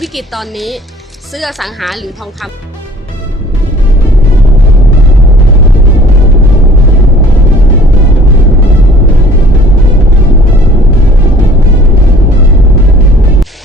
วิกฤตตอนนี้ซื้ออสังหาหรือทองคำ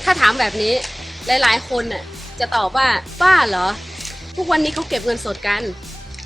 ถ้าถามแบบนี้หลายๆ คนน่ะจะตอบว่าบ้าเหรอ ทุกวันนี้เขาเก็บเงินสดกัน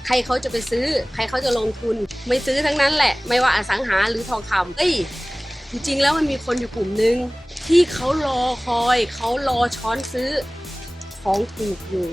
ใครเขาจะไปซื้อ ใครเขาจะลงทุน ไม่ซื้อทั้งนั้นแหละ ไม่ว่าอสังหาหรือทองคำเอ้ยจริงๆแล้วมันมีคนอยู่กลุ่มนึง ที่เขารอคอย เขารอช้อนซื้อของถูกอยู่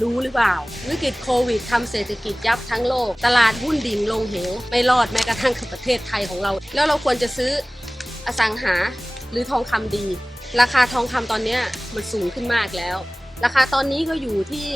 รู้หรือเปล่า วิกฤตโควิดทำเศรษฐกิจยับทั้งโลก ตลาดหุ้นดิ่งลงเหว ไม่รอดแม้กระทั่งกับประเทศไทยของเรา แล้วเราควรจะซื้ออสังหาหรือทองคำดี ราคาทองคำตอนนี้มันสูงขึ้นมากแล้ว ราคาตอนนี้ก็อยู่ที่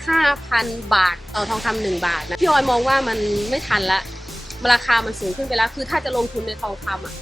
25,000 บาทต่อทองคำหนึ่งบาทนะพี่ออยมองว่ามันไม่ทันละราคามันสูงขึ้นไปแล้ว คือถ้าจะลงทุนในทองคำอะ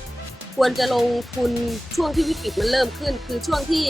ควรจะลงทุนช่วงที่วิกฤตมันเริ่มขึ้น คือช่วงที่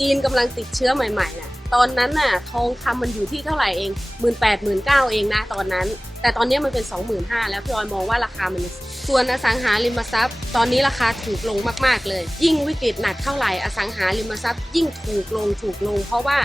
จีนกำลังติดเชื้อใหม่ๆน่ะตอนนั้นน่ะทองคำมันอยู่ที่เท่าไหร่เองหมื่นแปดหมื่นเก้าเองนะตอนนั้น แต่ตอนนี้มันเป็นสองหมื่นห้าแล้วพี่ออยมองว่าราคามันส่วนอสังหาริมทรัพย์ ตอนนี้ราคาถูกลงมากๆเลย ยิ่งวิกฤตหนักเท่าไหร่อสังหาริมทรัพย์ ยิ่งถูกลงถูกลง เพราะว่า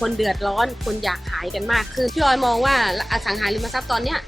คนเดือดร้อนคนอยากขายกันมากขึ้นพี่ออยมองว่าอสังหาริมทรัพย์ตอนเนี้ย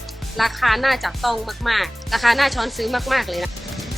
ราคาน่าจับต้องมากๆ ราคาน่าช้อนซื้อมากๆเลยนะ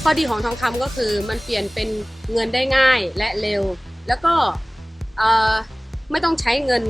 ข้อดีของทองคำก็คือมันเปลี่ยนเป็นเงินได้ง่ายและเร็ว แล้วก็ไม่ต้องใช้เงิน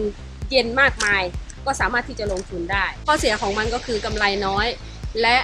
เย็นมากมาย ก็สามารถที่จะลงทุนได้ ข้อเสียของมันก็คือกำไรน้อย และ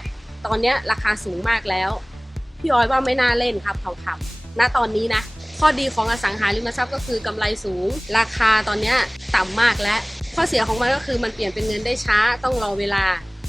ตอนนี้ราคาสูงมากแล้ว พี่ออยว่าไม่น่าเล่นครับทองคำณตอนนี้นะ ข้อดีของอสังหาริมทรัพย์ก็คือกำไรสูง ราคาตอนนี้ต่ำมากและ ข้อเสียของมันก็คือมันเปลี่ยนเป็นเงินได้ช้าต้องรอเวลา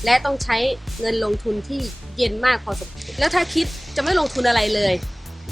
และต้องใช้เงินลงทุนที่เย็นมากพอสมควรแล้วถ้าคิดจะไม่ลงทุนอะไรเลย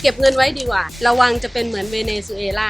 เก็บเงินไว้ดีกว่า ระวังจะเป็นเหมือนเวเนซุเอลา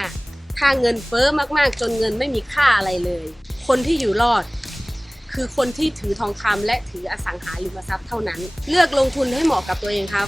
ถ้าเงินเฟ้อมากๆ จนเงินไม่มีค่าอะไรเลย คนที่อยู่รอด คือคนที่ถือทองคำและถืออสังหาริมทรัพย์เท่านั้น เลือกลงทุนให้เหมาะกับตัวเองครับ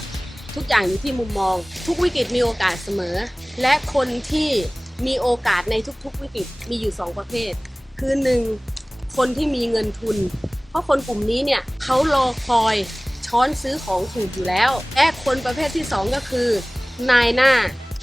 ทุกอย่างอยู่ที่มุมมอง ทุกวิกฤตมีโอกาสเสมอ และคนที่มีโอกาสในทุกๆ วิกฤตมีอยู่สองประเภท คือหนึ่งคนที่มีเงินทุน เพราะคนกลุ่มนี้เนี่ยเขารอคอยช้อนซื้อของถูกอยู่แล้วและคนประเภทที่สองก็คือ นายหน้า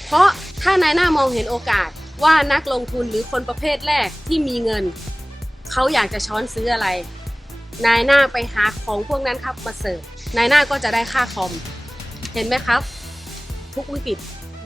เพราะถ้านายหน้ามองเห็นโอกาสว่านักลงทุนหรือคนประเภทแรกที่มีเงิน เขาอยากจะช้อนซื้ออะไร นายหน้าไปหาของพวกนั้นครับมาเสิร์ฟนายหน้าก็จะได้ค่าคอม เห็นไหมครับ ทุกวิกฤต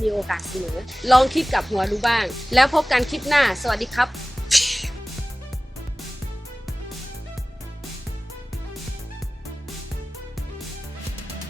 มีโอกาสเสมอลองคิดกับหัวดูบ้าง แล้วพบกันคลิปหน้า สวัสดีครับ